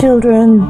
Children.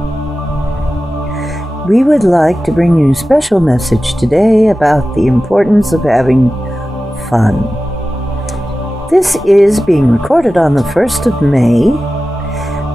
We would like to bring you a special message today about the importance of having fun. This is being recorded on the 1st of May,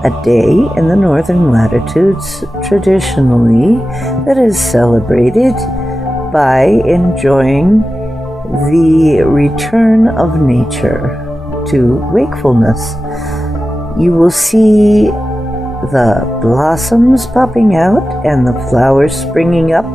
a day in the northern latitudes traditionally that is celebrated by enjoying the return of nature to wakefulness. You will see the blossoms popping out and the flowers springing up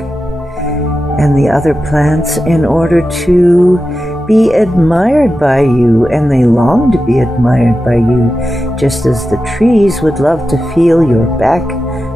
and the other plants in order to be admired by you, and they long to be admired by you, just as the trees would love to feel your back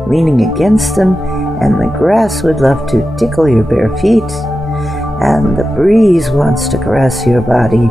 leaning against them, and the grass would love to tickle your bare feet, and the breeze wants to caress your body,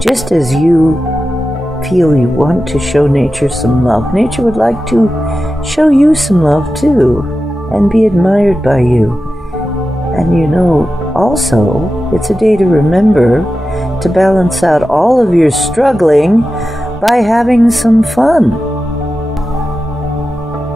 just as you feel you want to show nature some love. Nature would like to show you some love too and be admired by you. And you know, also, it's a day to remember to balance out all of your struggling by having some fun.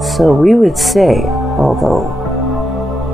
So we would say, although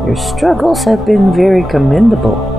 your struggles have been very commendable,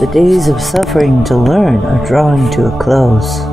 the days of suffering to learn are drawing to a close.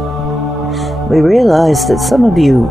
We realize that some of you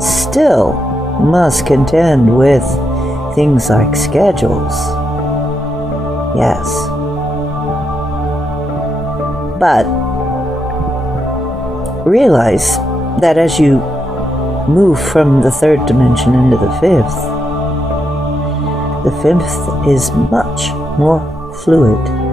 still must contend with things like schedules. Yes. But realize that as you move from the third dimension into the fifth, the fifth is much more fluid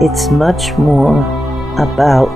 it's much more about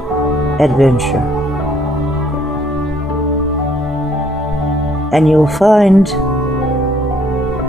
adventure. And you'll find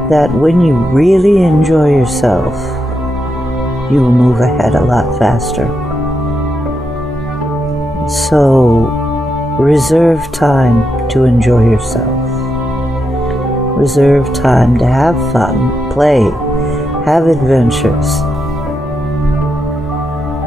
that when you really enjoy yourself, you will move ahead a lot faster. So reserve time to enjoy yourself. Reserve time to have fun, play, have adventures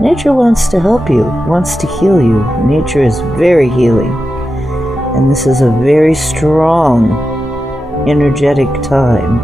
Nature wants to help you, wants to heal you. Nature is very healing. And this is a very strong, energetic time.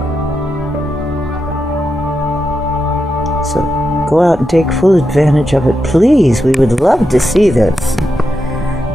So go out and take full advantage of it. Please, we would love to see this.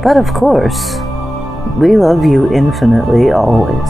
But of course, we love you infinitely always.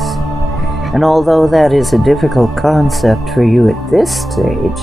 And although that is a difficult concept for you at this stage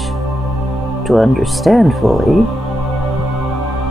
to understand fully,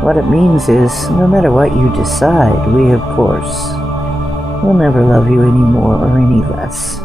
what it means is, no matter what you decide, we, of course, will never love you any more or any less.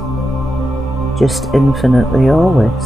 Just infinitely always.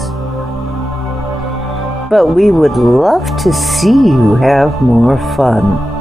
But we would love to see you have more fun.